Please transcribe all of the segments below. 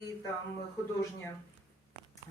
і там художнє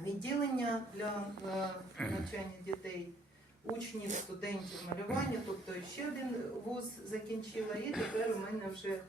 відділення для е, навчання дітей, учнів, студентів малювання. Тобто ще один вуз закінчила, і тепер у мене вже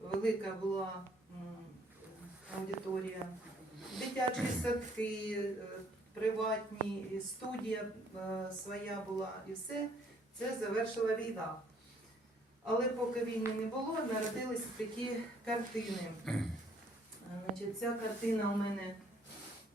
велика була аудиторія. Дитячі садки, е, приватні, студія е, своя була і все. Це завершила війна. Але поки війни не було, народилися такі картини. Значить, ця картина у мене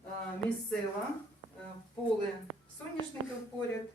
е, місцева, е, поле соняшників поряд,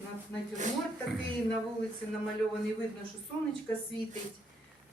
на- натюрморт такий на вулиці намальований, видно, що сонечко світить.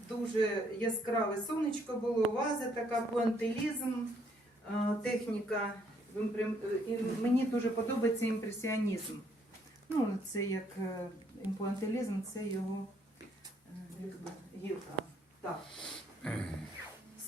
Дуже яскраве сонечко було, ваза така, пуантилізм, е, техніка. Мені дуже подобається імпресіонізм. Ну, це як імпуантилізм, це його гілка.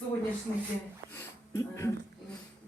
Соняшники. Е,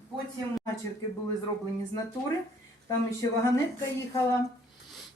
Потім начерки були зроблені з натури. Там ще вагонетка їхала,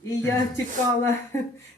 і я тікала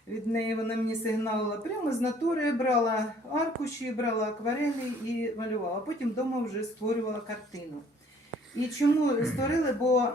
від неї. Вона мені сигналила прямо з натури, брала аркуші, брала акварелі і малювала. Потім вдома вже створювала картину. І чому створили? Бо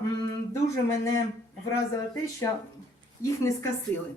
дуже мене вразило те, що їх не скасили.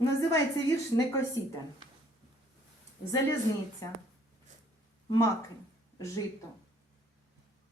Називається вірш Не косіте. Залізниця, маки, жито.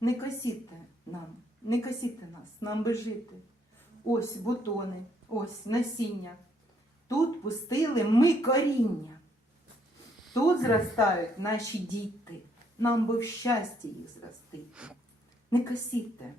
Не косіте нам, не косіте нас, нам би жити. Ось бутони, ось насіння. Тут пустили ми коріння. Тут зростають наші діти. Нам би в щасті їх зростити. Не косіте,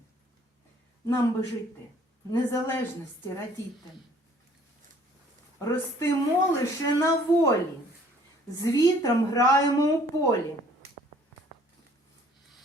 нам би жити, незалежності радіти. Ростимо лише на волі, з вітром граємо у полі.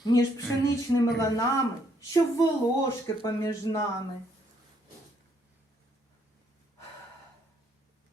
Між пшеничними ланами, щоб волошки поміж нами.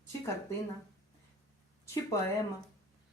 Чи картина, чи поема,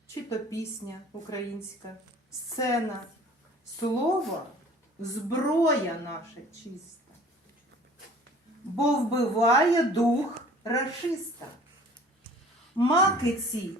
чи то пісня українська, сцена, слово зброя наша чиста, бо вбиває дух рашиста. Маки ці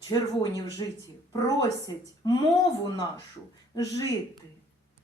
червоні в житті просять мову нашу жити,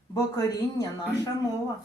бо коріння наша мова,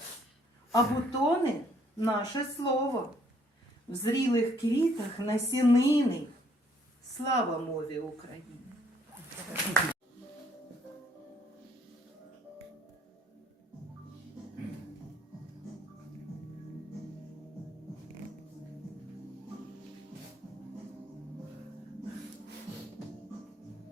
а бутони наше слово. В зрілих квітах насінини. Слава мові України!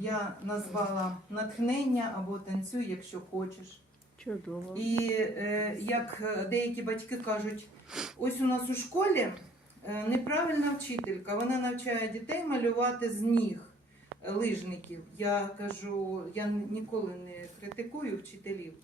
Я назвала натхнення або танцюй, якщо хочеш. Чудово. І е, як е, деякі батьки кажуть, ось у нас у школі е, неправильна вчителька, вона навчає дітей малювати з ніг е, лижників. Я кажу, я ніколи не критикую вчителів,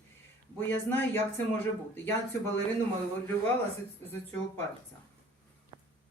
бо я знаю, як це може бути. Я цю балерину малювала з, з цього пальця.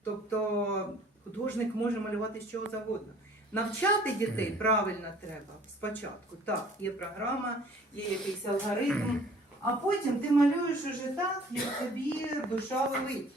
Тобто художник може малювати що завгодно. Навчати дітей правильно треба спочатку. Так, є програма, є якийсь алгоритм, а потім ти малюєш уже так, як тобі душа велить.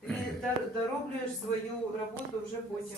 Ти дороблюєш свою роботу вже потім,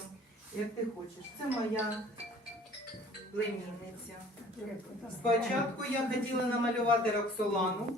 як ти хочеш. Це моя племінниця. Спочатку я хотіла намалювати Роксолану,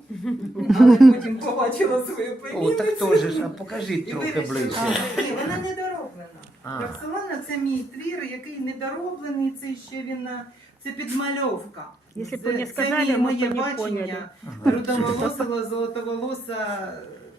але потім побачила свою О, так теж ж, а покажіть трохи ближче. Ні, вона недороблена. А. Роксолана це мій твір, який недороблений, це ще він на- це підмальовка. Якщо б Це- ви не це сказали, ми б моє не бачення. Рудоволосого, золотоволоса,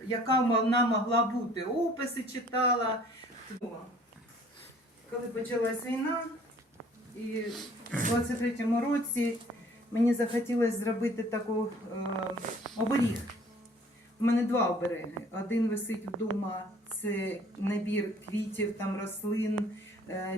яка вона могла бути. Описи читала. Коли почалась війна, і в 23-му році мені захотілося зробити таку е, оберіг. У мене два обереги. Один висить вдома, це набір квітів, там рослин, е,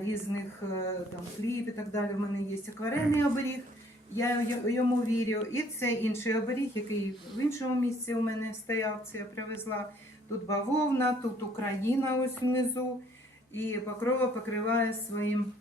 різних е, там хліб і так далі. У мене є акварельний оберіг. Я йому вірю. І це інший оберіг, який в іншому місці у мене стояв. Це я привезла. Тут бавовна, тут Україна ось внизу. І покрова покриває своїм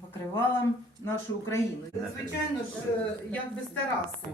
покривалом нашу Україну. Звичайно ж, е, як без Тараса.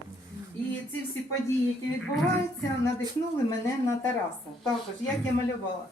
І ці всі події, які відбуваються, надихнули мене на Тараса. Також, як я малювала.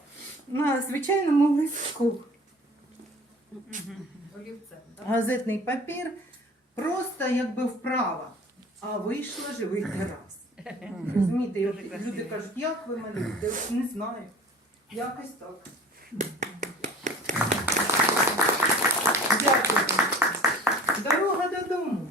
На звичайному листку Олівцем, так? газетний папір, просто якби вправо, а вийшло живий Тарас. Розумієте, Дуже люди кажуть, як ви малюєте? Не знаю. Якось так. Дякую. Дорога додому.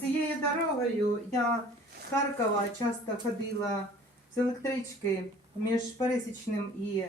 Цією дорогою я з Харкова часто ходила з електрички між пересічним і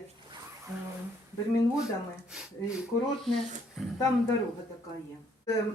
е, Бермінвудами, і курортне. Там дорога така є. Е,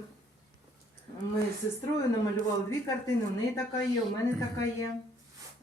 Ми з сестрою намалювали дві картини, у неї така є, у мене така є.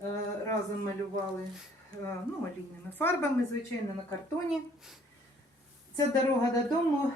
Е, Разом малювали е, ну, олійними фарбами, звичайно, на картоні. Ця дорога додому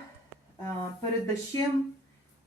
е, перед дощем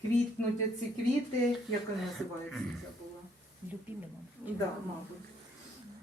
квітнуть оці квіти, як вони називаються, забула. Любімі, мабуть. Да, мабуть.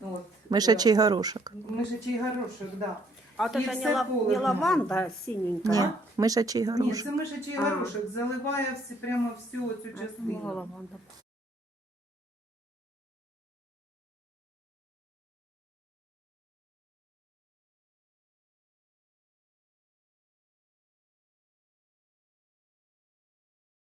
От. Мишачий горошок. Е, Мишачий горошок, так. Да. А то це все не, лав- не лаванда синенька? Ні, мишачий Ні, горошок. це мишачий А. горошок, заливає всі, прямо всю цю частину. ну, лаванда.